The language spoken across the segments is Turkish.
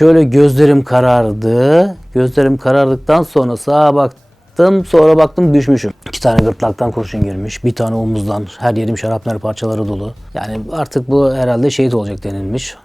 Şöyle gözlerim karardı. Gözlerim karardıktan sonra sağa baktım. Sonra baktım düşmüşüm. İki tane gırtlaktan kurşun girmiş. Bir tane omuzdan. Her yerim şarapnel parçaları dolu. Yani artık bu herhalde şehit olacak denilmiş.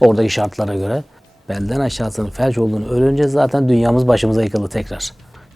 Oradaki şartlara göre. Belden aşağısının felç olduğunu öğrenince zaten dünyamız başımıza yıkıldı tekrar.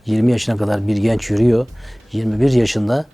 20 yaşına kadar bir genç yürüyor. 21 yaşında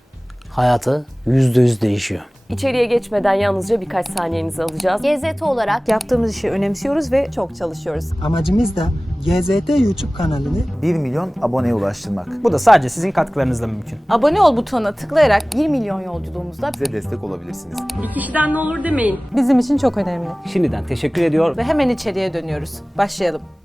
hayatı %100 değişiyor. İçeriye geçmeden yalnızca birkaç saniyenizi alacağız. GZT olarak Yaptığımız işi önemsiyoruz ve çok çalışıyoruz. Amacımız da GZT YouTube kanalını 1 milyon aboneye ulaştırmak. Bu da sadece sizin katkılarınızla mümkün. Abone ol butonuna tıklayarak 1 milyon yolculuğumuzda bize destek olabilirsiniz. Bir kişiden ne olur demeyin. bizim için çok önemli. Şimdiden teşekkür ediyor. Ve hemen içeriye dönüyoruz. Başlayalım.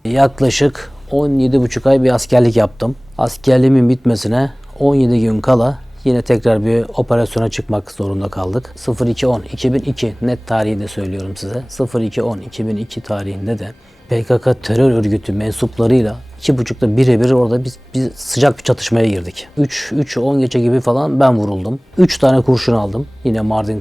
Yaklaşık 17,5 ay bir askerlik yaptım. Askerliğimin bitmesine 17 gün kala yine tekrar bir operasyona çıkmak zorunda kaldık. 02.10.2002 net tarihi söylüyorum size. 02.10.2002 tarihinde de PKK terör örgütü mensuplarıyla iki buçukta birebir orada biz, biz sıcak bir çatışmaya girdik. 3 3 10 gece gibi falan ben vuruldum. 3 tane kurşun aldım. Yine Mardin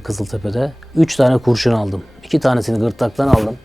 Kızıltepe'de. 3 tane kurşun aldım. 2 tanesini gırtlaktan aldım.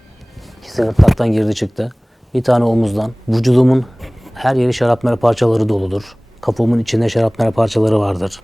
İkisi gırtlaktan girdi çıktı. Bir tane omuzdan. Vücudumun her yeri şarapnel parçaları doludur. Kafamın içinde şarapnel parçaları vardır.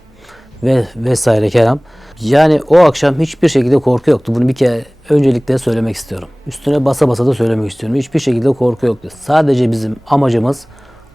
Ve vesaire Kerem. Yani o akşam hiçbir şekilde korku yoktu. Bunu bir kere öncelikle söylemek istiyorum. Üstüne basa basa da söylemek istiyorum. Hiçbir şekilde korku yoktu. Sadece bizim amacımız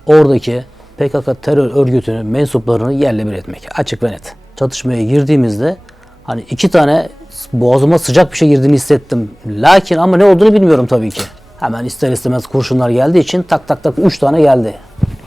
oradaki PKK terör örgütünün mensuplarını yerle bir etmek. Açık ve net. Çatışmaya girdiğimizde hani iki tane boğazıma sıcak bir şey girdiğini hissettim. Lakin ama ne olduğunu bilmiyorum tabii ki. Hemen ister istemez kurşunlar geldiği için tak tak tak üç tane geldi.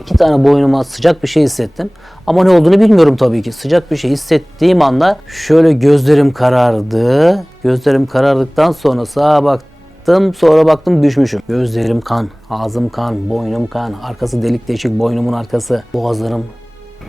İki tane boynuma sıcak bir şey hissettim. Ama ne olduğunu bilmiyorum tabii ki. Sıcak bir şey hissettiğim anda şöyle gözlerim karardı. Gözlerim karardıktan sonra sağa baktım. Sonra baktım düşmüşüm. Gözlerim kan, ağzım kan, boynum kan, arkası delik deşik, boynumun arkası, boğazlarım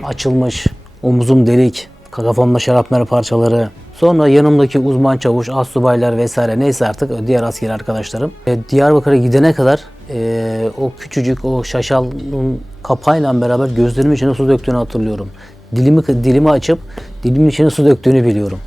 açılmış, omuzum delik, kafamda şarapnel parçaları. Sonra yanımdaki uzman çavuş, astsubaylar vesaire neyse artık diğer asker arkadaşlarım. E, Diyarbakır'a gidene kadar e, o küçücük o şaşalın kapağıyla beraber gözlerimin içine su döktüğünü hatırlıyorum. Dilimi dilimi açıp dilimin içine su döktüğünü biliyorum.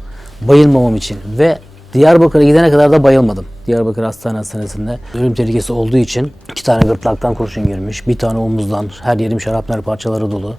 Bayılmamam için ve Diyarbakır'a gidene kadar da bayılmadım. Diyarbakır Hastane Hastanesi'nde ölüm tehlikesi olduğu için iki tane gırtlaktan kurşun girmiş, bir tane omuzdan, her yerim şarapnel parçaları dolu.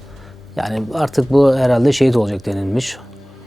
Yani artık bu herhalde şehit olacak denilmiş.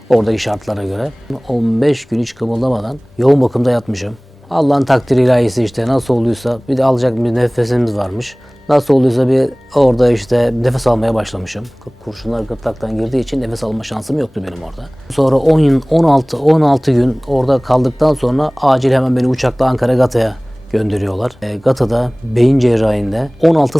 Oradaki şartlara göre. 15 gün hiç kımıldamadan yoğun bakımda yatmışım. Allah'ın takdiri ilahisi işte nasıl olduysa bir de alacak bir nefesimiz varmış. Nasıl olduysa bir orada işte nefes almaya başlamışım. Kurşunlar gırtlaktan girdiği için nefes alma şansım yoktu benim orada. Sonra 10 gün 16 16 gün orada kaldıktan sonra acil hemen beni uçakla Ankara Gata'ya gönderiyorlar. E, Gata'da beyin cerrahinde 16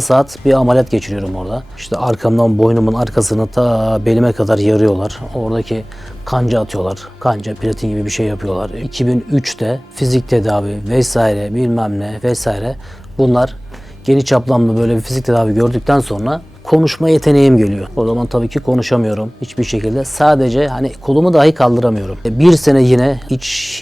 saat bir ameliyat geçiriyorum orada. İşte arkamdan boynumun arkasını ta belime kadar yarıyorlar. Oradaki kanca atıyorlar. Kanca, platin gibi bir şey yapıyorlar. 2003'te fizik tedavi vesaire bilmem ne vesaire bunlar geniş çaplamlı böyle bir fizik tedavi gördükten sonra konuşma yeteneğim geliyor. O zaman tabii ki konuşamıyorum hiçbir şekilde. Sadece hani kolumu dahi kaldıramıyorum. E, Bir sene yine hiç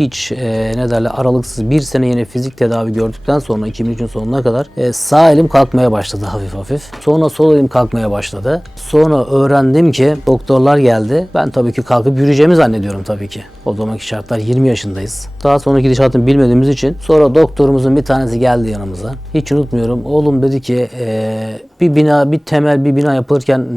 hiç e, ne derler aralıksız bir sene yine fizik tedavi gördükten sonra 2003'ün sonuna kadar e, sağ elim kalkmaya başladı hafif hafif. Sonra sol elim kalkmaya başladı. Sonra öğrendim ki doktorlar geldi. Ben tabii ki kalkıp yürüyeceğimi zannediyorum tabii ki. O zamanki şartlar 20 yaşındayız. Daha sonraki gidişatını bilmediğimiz için sonra doktorumuzun bir tanesi geldi yanımıza. Hiç unutmuyorum. Oğlum dedi ki "Ee, bir bina, bir temel bir bina yapılırken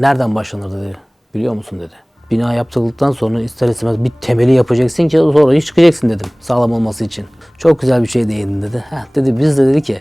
nereden başlanır dedi. Biliyor musun dedi. Bina yaptırıldıktan sonra ister istemez bir temeli yapacaksın ki sonra hiç çıkacaksın dedim sağlam olması için. Çok güzel bir şey değindin dedi. Heh, dedi biz de dedi ki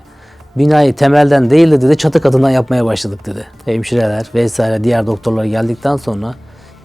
binayı temelden değil de dedi çatı katından yapmaya başladık dedi. Hemşireler vesaire diğer doktorlar geldikten sonra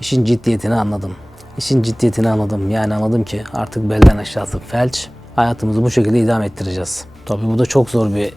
işin ciddiyetini anladım. İşin ciddiyetini anladım. Yani anladım ki artık belden aşağısı felç. Hayatımızı bu şekilde idame ettireceğiz. Tabii bu da çok zor bir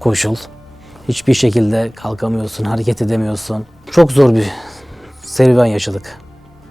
koşul. Hiçbir şekilde kalkamıyorsun, hareket edemiyorsun. Çok zor bir serüven yaşadık.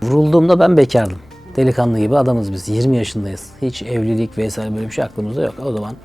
Vurulduğumda ben bekardım. Delikanlı gibi adamız biz. 20 yaşındayız. Hiç evlilik vesaire böyle bir şey aklımızda yok. O zaman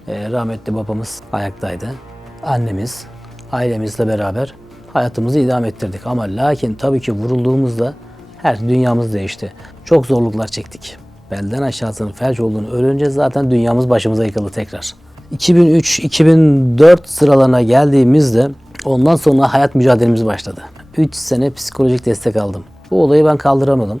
e, rahmetli babamız ayaktaydı. Annemiz, ailemizle beraber hayatımızı idame ettirdik. Ama lakin tabii ki vurulduğumuzda her dünyamız değişti. Çok zorluklar çektik. Belden aşağısının felç olduğunu öğrenince zaten dünyamız başımıza yıkıldı tekrar. 2003-2004 sıralarına geldiğimizde ondan sonra hayat mücadelemiz başladı. 3 sene psikolojik destek aldım. Bu olayı ben kaldıramadım.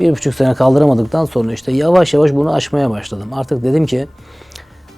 Bir buçuk sene kaldıramadıktan sonra işte yavaş yavaş bunu aşmaya başladım. Artık dedim ki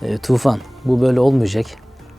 e, Tufan bu böyle olmayacak.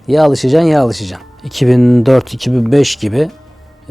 Ya alışacaksın ya alışacaksın. 2004-2005 gibi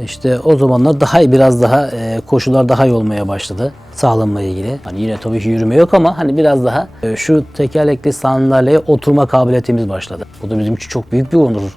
işte o zamanlar daha biraz daha e, koşullar daha iyi olmaya başladı sağlamla ilgili. Hani yine tabii ki yürüme yok ama hani biraz daha e, şu tekerlekli sandalyeye oturma kabiliyetimiz başladı. Bu da bizim için çok büyük bir onur.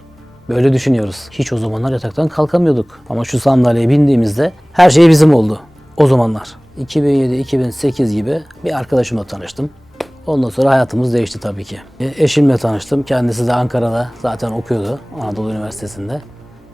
Böyle düşünüyoruz. Hiç o zamanlar yataktan kalkamıyorduk. Ama şu sandalyeye bindiğimizde her şey bizim oldu. O zamanlar. 2007-2008 gibi bir arkadaşımla tanıştım. Ondan sonra hayatımız değişti tabii ki. E, eşimle tanıştım. Kendisi de Ankara'da zaten okuyordu. Anadolu Üniversitesi'nde.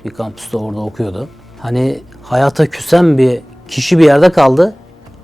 Bir kampüste orada okuyordu. Hani hayata küsen bir kişi bir yerde kaldı.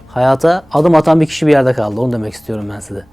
Hayata adım atan bir kişi bir yerde kaldı. Onu demek istiyorum ben size.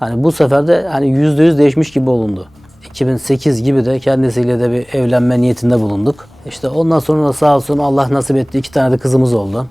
Hani bu sefer de hani yüzde yüz değişmiş gibi olundu. 2008 gibi de kendisiyle de bir evlenme niyetinde bulunduk. İşte ondan sonra da sağ olsun Allah nasip etti. iki tane de kızımız oldu.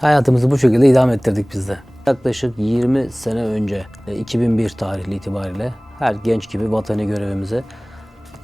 Hayatımızı bu şekilde idame ettirdik biz de. Yaklaşık 20 sene önce, e, 2001 tarihli itibariyle her genç gibi vatani görevimizi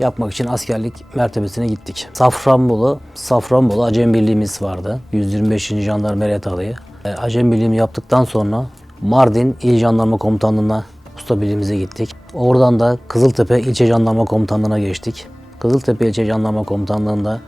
yapmak için askerlik mertebesine gittik. Safranbolu, Safranbolu Acem Birliğimiz vardı. 125. Jandarma Alayı. E, Acem Birliğimi yaptıktan sonra Mardin İl Jandarma Komutanlığı'na usta birliğimize gittik. Oradan da Kızıltepe İlçe Jandarma Komutanlığı'na geçtik. Kızıltepe İlçe Jandarma Komutanlığı'nda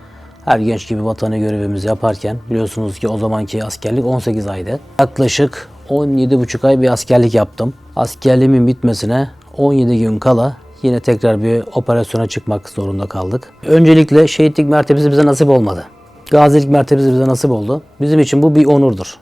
her genç gibi vatani görevimizi yaparken biliyorsunuz ki o zamanki askerlik 18 aydı. Yaklaşık 17,5 ay bir askerlik yaptım. Askerliğimin bitmesine 17 gün kala yine tekrar bir operasyona çıkmak zorunda kaldık. Öncelikle şehitlik mertebesi bize nasip olmadı. Gazilik mertebesi bize nasip oldu. Bizim için bu bir onurdur.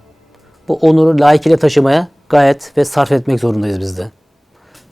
Bu onuru layıkıyla taşımaya gayet ve sarf etmek zorundayız biz de.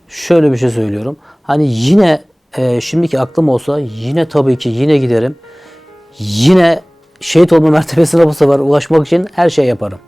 Şöyle bir şey söylüyorum. Hani yine e, şimdiki aklım olsa yine tabii ki yine giderim. Yine şehit olma mertebesine bu sefer ulaşmak için her şey yaparım.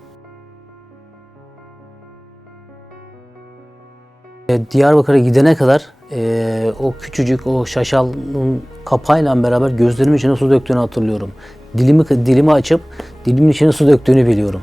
Diyarbakır'a gidene kadar e, o küçücük o şaşalın kapağıyla beraber gözlerimin içine su döktüğünü hatırlıyorum. Dilimi dilimi açıp dilimin içine su döktüğünü biliyorum.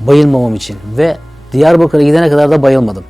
Bayılmamam için ve Diyarbakır'a gidene kadar da bayılmadım.